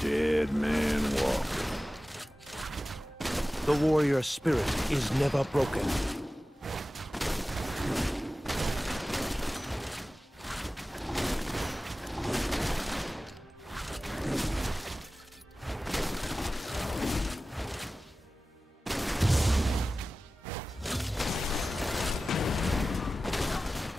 Dead man walking. The warrior spirit is never broken.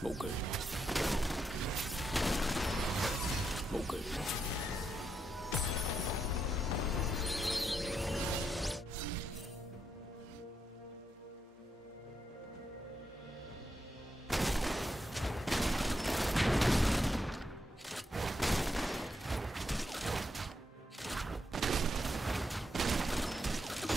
某个人。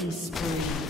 Killing spree.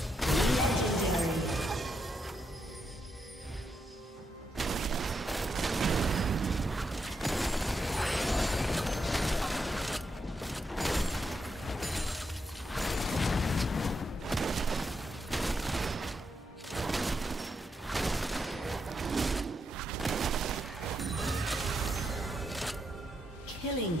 Killing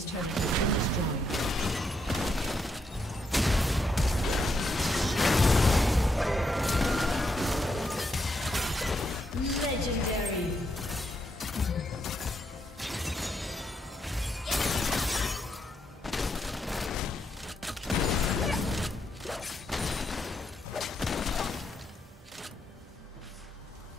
Team's turret